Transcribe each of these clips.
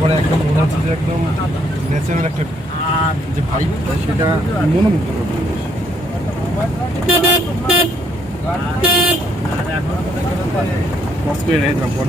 পরে একদম মনে হচ্ছে যে একদম ন্যাচারাল একটা যে ভাইব সেটা মনোমুগ্ধ পরে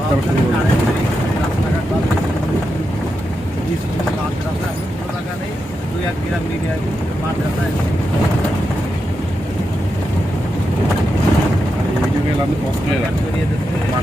তারপর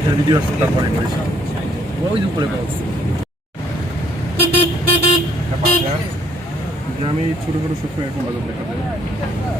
এই ভিডিও আসলে তারপরে করিস ওই দুপুরে বলছি। গ্রামে ছোটো ছোটো সবসময় এরকম বাজার দেখা যায়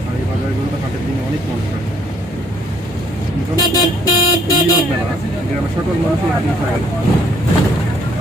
আর এই বাজারগুলোতে হাটের দিনে অনেক মানুষ হয় মেলা গ্রামের সকল মানুষই হাটে থাকে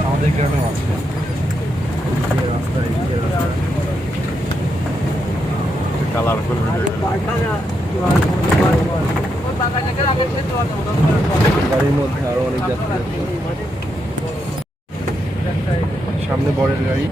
আমাদের গ্রামেও আছে। কালারফুল গাড়ির মধ্যে আরও অনেক যাত্রী আছে। সামনে বরের গাড়ি।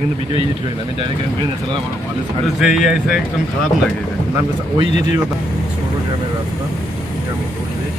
আমি কিন্তু ভিডিও এডিট করি না আমি ডাইরেক্ট আমি গেছিলাম আমার ওয়ালে ছাড়ি যেই আইসে একদম খারাপ লাগে নাম কাছে ওই জিটির কথা ছোট গ্রামের রাস্তা গ্রামের পরিবেশ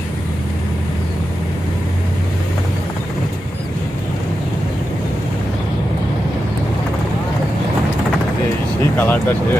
সেই কালারটা সে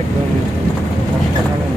একদম অসাধারণ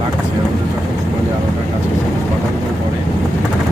লাগছে আমাদের যখন সোনালি আলোটার কাছে বাদামগুলো পড়ে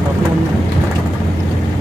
তখন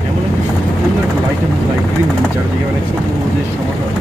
এমন একটা সুন্দর একটা লাইটের লাইট গ্রিন চারদিকে অনেক সবুজের সমাহার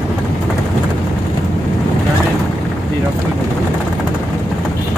গ্রামের এই রাস্তাগুলো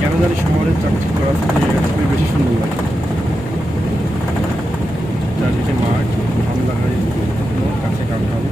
কেন জানি শহরের চাকচিক্য রাস্তা দিয়ে সবই বেশি সুন্দর লাগে চারদিকে মাঠ লাগাই কাছে কাঁঠাল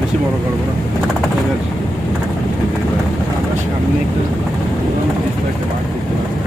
বেশি বড় করব না। এবার আমরা সামনে একটা একটা মাঠ দেখতে পাচ্ছি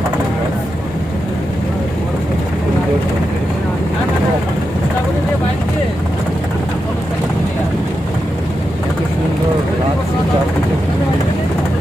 পাখির গাছ এত সুন্দর লাগছে চারদিকে ফুল,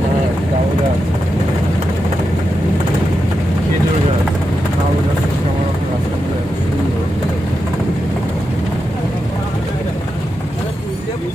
হ্যাঁ, তাল গাছ খেজুর গাছ তাল গাছের সমারোহ রাস্তাগুলো এত সুন্দর যেখানে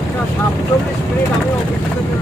ইচ্ছা সাতচল্লিশ মিনিট আমি অফিস থেকে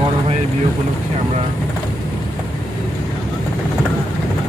বড় ভাইয়ের বিয়ে উপলক্ষে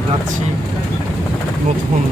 যাচ্ছি নতুন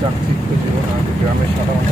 চাকচিক্য জীবন গ্রামের সাধারণ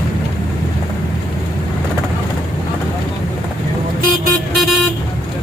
জীবন।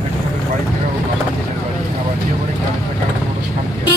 একসাথে বাড়ি ফেরাও ভালো নিজের বাড়ি আবার বিয়ে বাড়ি গ্রামে থাকা আমার মতো শান্তি আছে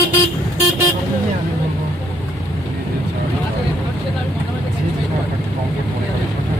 আমি বলব যে যে চাকরি করে, যে যেখানে একটা comfort মনে করে সেখানে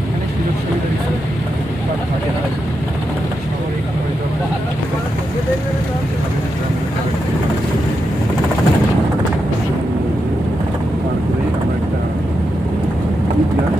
এখানে সুযোগ সুবিধা কিছু ঠিকঠাক থাকে না শহরে একটু হয়তো পার করে আমরা একটা ঈদগাহ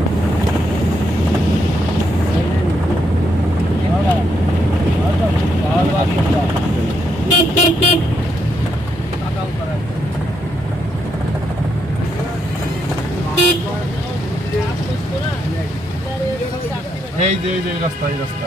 এই যে এই যে এই রাস্তা এই রাস্তা।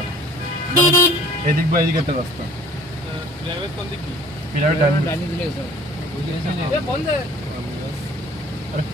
এদিক বা এদিকে একটা রাস্তা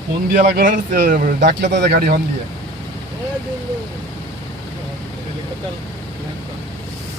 ফোন দিয়া লাগবে না ডাকলে তো গাড়ি হন দিয়ে।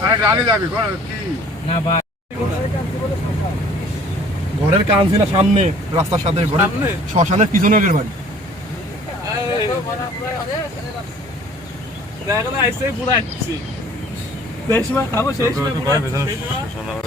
আরে ডানে যাবি কি? না বা ঘরের কানছি না সামনে রাস্তার সাথে ঘরের? শ্মশানের পিছনে বাড়ি।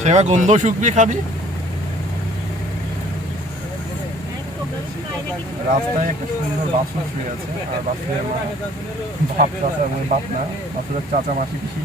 সেবা গন্ধ শুকবি খাবি? রাস্তায় একটা সুন্দর বাসন শুয়ে আছে আর বাসুরের বাপ চাচা বাপ না বাসুরের চাচা মাসি পিসি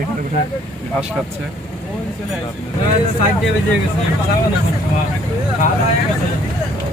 এখানে বসে ঘাস খাচ্ছে।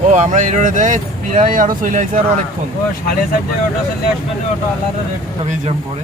ও আমরা এই রোডে দেয় প্রায় আরও চলে আসছে আরও অনেকক্ষণ। সাড়ে চারটে অটো চলে আসবে অটো আল্লাহর রেট তবে জ্যাম পরে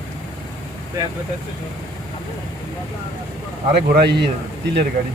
আরে ঘোড়া ইয়ে তিলের গাড়ি।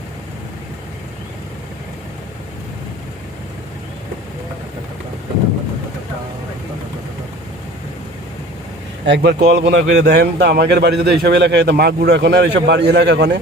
একবার কল্পনা করে দেখেন তো আমাদের বাড়িতে তো এইসব এলাকায় তো মাগুড়া কোনে আর এইসব বাড়ি এলাকা কোনে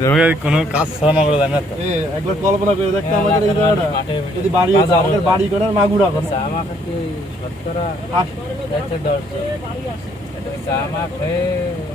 এভাবে কোনো কাজ ছাড়া করা যায় না একবার কল্পনা করে দেখতে আমাদের এই জায়গাটা। যদি বাড়ি হতো আমাদের বাড়ি করে আর মাগুড়া কোনে শতকরা আস, দশ।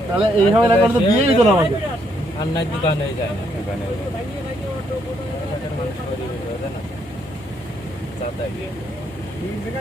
তাহলে এইসব এলাকাটা তো বিয়ে হতো না আমাদের। আর নাই দোকানে যায় না।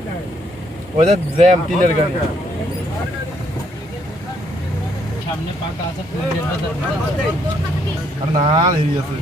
না। ওদের জ্যাম তিলের গাড়ি। সামনে পাকা আছে আর না আছে।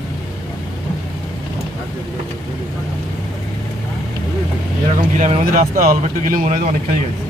এরকম গ্রামের মধ্যে রাস্তা অল্প একটু গেলে মনে হয় অনেকখানি গেছে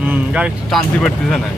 হুম গাড়ি টানতে পারতেছে না।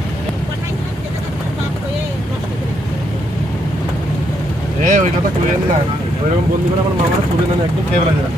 এ ওই কথা কইেন না। ওইরকম বন্ধু করে আমার মামারা খুবই না একদম খেয়ে ফেলা যায়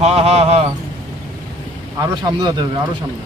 হ্যাঁ হ্যাঁ হ্যাঁ। আরও সামনে যেতে হবে আরও সামনে।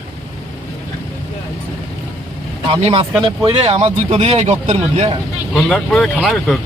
আমি মাঝখানে পড়ে আমার জুতো দিয়ে এই গর্তের মধ্যে হ্যাঁ। গন্ধাক পরে খানা ভিতর?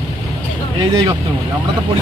এই যে এই গর্তের মধ্যে আমরা তো পড়ি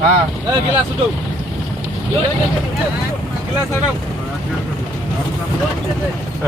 হ্যাঁ।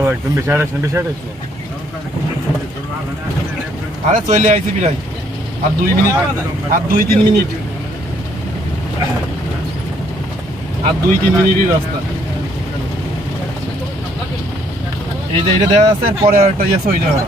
একদম বিষয় বিষয় আরে চলে আইছি বিরাই। আর দুই মিনিট, আর দুই তিন মিনিট। আর দুই তিন মিনিটই রাস্তা। এই যে এটা দেখা যাচ্ছে পরে আর একটা ইয়েছে ওই জায়গা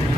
এ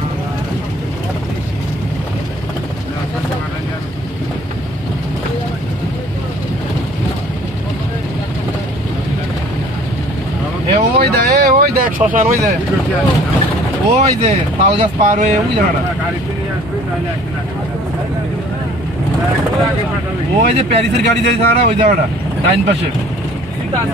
ওই দে ওই দেখ শ্মশান ওই দে। ওই যে তাল গাছ পার হয়ে ওই জায়গাটা। ওই যে প্যারিসের গাড়ি যে জায়গাটা ওই জায়গাটা ডাইন পাশে।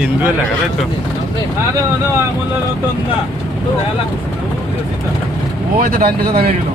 হিন্দু এলাকা তাই তো? ওই যে ডাইন পাশে নামে গেল।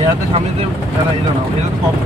এরাতে সামনে যে এরা এরা না এরা তো কম।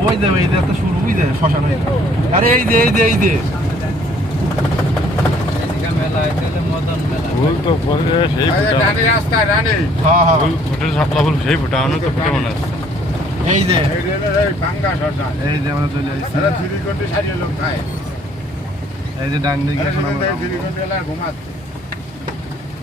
ওই যে ওই যে একটা শুরু ওই যে শ্মশান ওই যে। আরে এই যে এই যে এই তো সেই ফুটা হ্যাঁ হ্যাঁ। সাপলা সেই তো ফুটে মনে এই যে এই যে আমরা চলে আসছি। এই যে ডান দিকে এখন আমরা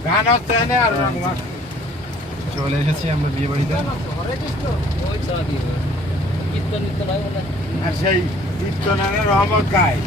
গান হচ্ছে না আর চলে এসেছি আমরা বিয়ে বাড়িতে আর সেই কীর্তনের রহমত গায়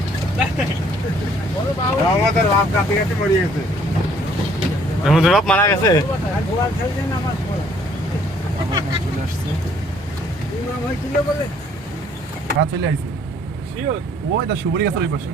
রহমতের বাপ কাছে কাছে মরে গেছে? রহমতের বাপ মারা গেছে? চলে আসছি চলে আইছি। শিওর? ওই দা সুবরি গাছের ওই পাশে।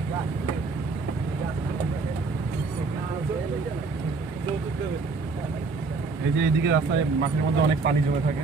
এই যে এইদিকে রাস্তায় মাঠের মধ্যে অনেক পানি জমে থাকে।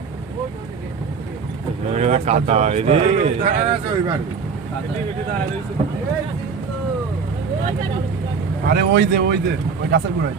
আরে ওই যে ওই যে ওই গাছের গোড়ায়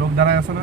লোক দাঁড়ায় আছে না?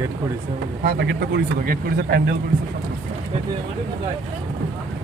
গেট করেছে হ্যাঁ তা গেটটা করিস তো গেট করিছে প্যান্ডেল করিছে সব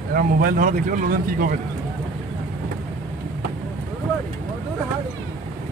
এরা মোবাইল ধরা দেখলে লোকজন কি করবে?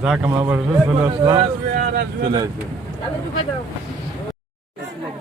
যাক আমরা আবার চলে আসলাম। চলে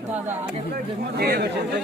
আসছে ঠিক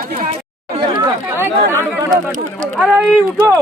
আছে আরে এই উঠো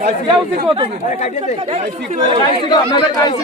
কাইসি কো তুমি কাইসি কো কাইসি কো আপনাদের কাইসি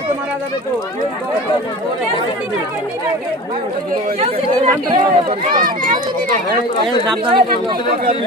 কো মারা যাবে তো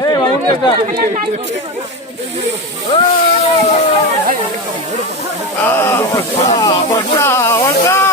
এই বাবু কাকা বর্ষা বর্ষা Attack!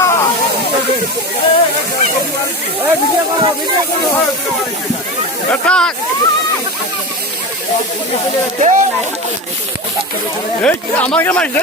আমাকে মারিস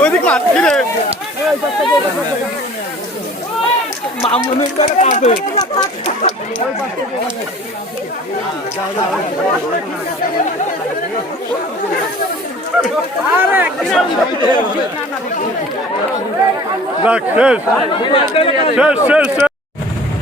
ওইদিকে মার কি রে মামুনের শেষ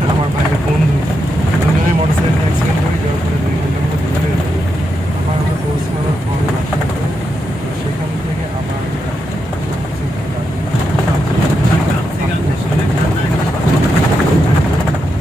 আমার ভাইয়ের বন্ধু দুজনে মোটরসাইকেল অ্যাক্সিডেন্ট করে আমার আমরা সেখান থেকে আমার,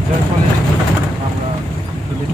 যার ফলে আমরা ডিলিট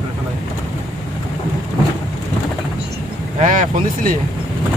হ্যাঁ ফোন দিছিলি?